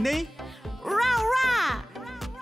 Nini? ra, rah!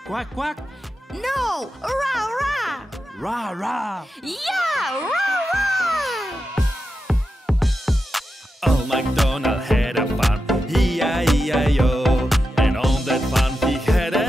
Quack, quack! No! ra ra, ra ra. Yeah! ra ra. Old MacDonald had a farm, E-I-E-I-O And on that farm he had a...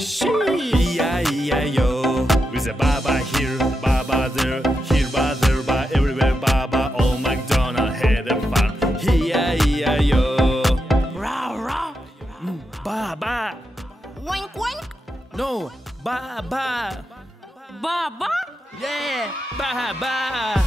She! E-I-E-I-O With a baba here Yeah, baba.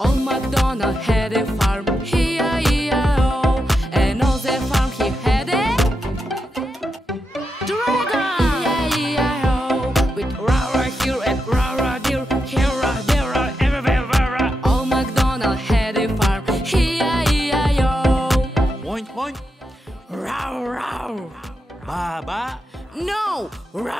Old MacDonald had a farm, E-I-E-I-O.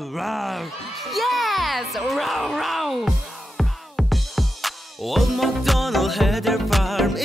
Rah, rah. Yes, row, row. Old MacDonald had a farm,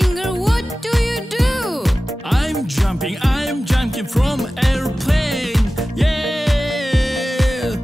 finger, what do you do? I'm jumping, I'm jumping from airplane. Yeah!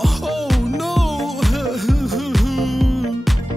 Oh no!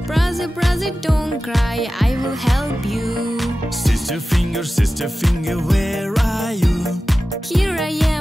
Brother, brother, don't cry, I will help you. Sister finger, sister finger, where are you? Here I am,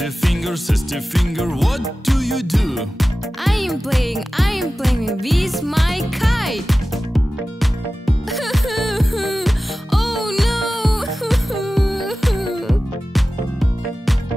Sister finger, sister finger, what do you do? I am playing, I am playing with my kite. oh no!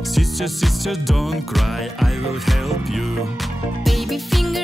Sister, sister, don't cry, I will help you. baby finger,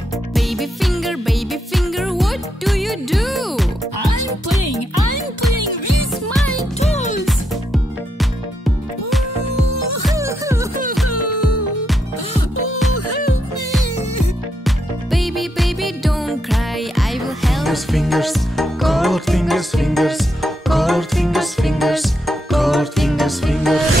fingers, fingers, cold fingers, fingers, cold fingers, fingers, cold fingers, fingers.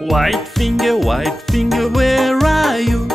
White finger, white finger, where are you?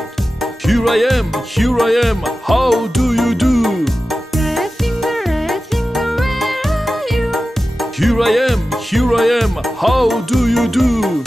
Here I am, here I am, how do you do? Red finger, red finger, where are you? Here I am, here I am, how do you do?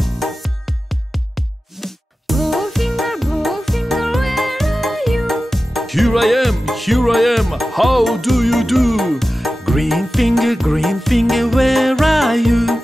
Here I am, how do you do? Green finger, green finger, where are you?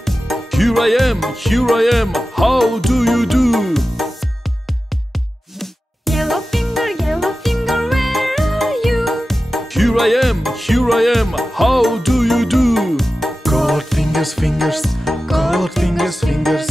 Here I am, here I am, how do you do? Yellow finger, yellow finger, where are you? Here I am, here I am, how do you do? Gold fingers, fingers, cold fingers, fingers,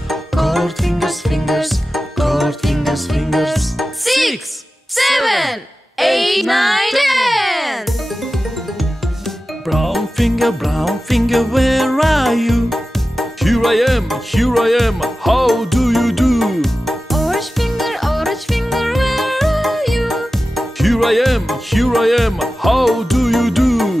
here I am, how do you do?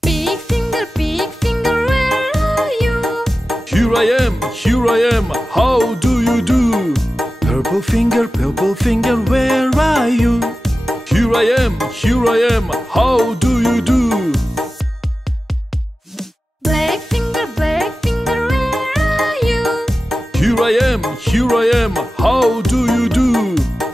Big finger, big finger, where are you? Here I am, here I am, how do you do? Purple finger, purple finger, where are you? Here I am, here I am, how do you do?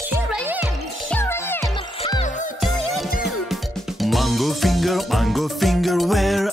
Here I am, here I am. How do you do? Mango finger, mango finger, where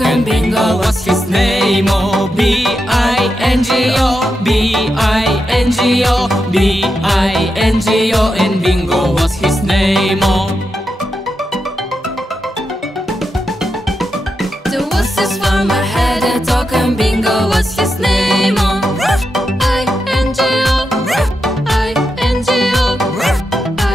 and bingo What's his name? Oh, B-I-N-G-O B-I-N-G-O B-I-N-G-O And bingo was his name? Oh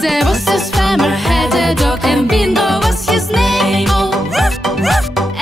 There was a farmer had a dog and bingo what's his name oh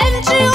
N-G-O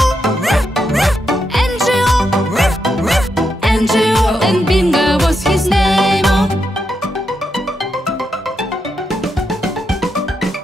N-G-O and bingo was his name oh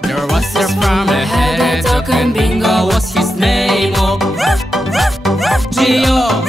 There was er a farmer had a dog and bingo What's his name? Oh Gio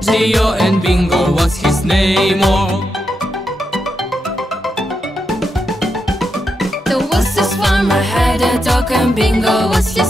Gio and bingo What's his name? Oh and bingo what's his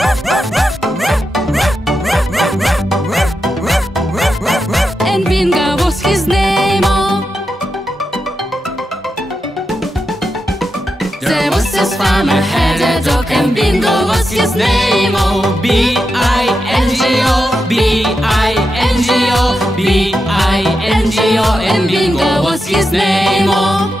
Was farmer had a dog and bingo. Was his name oh B-I-N-G-O B-I-N-G-O B-I-N-G-O And bingo. Was his name Oh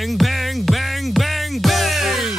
Bang, bang, bang, bang, bang!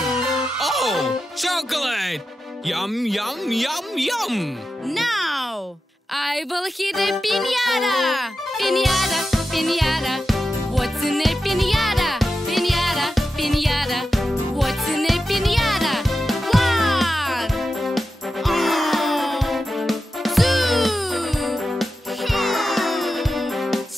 Oh, chocolate! Yum, yum, yum, yum! Now, I will hit a piñata! Piñata, piñata, what's in it?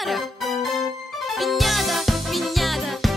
signora! Pignata, pignata!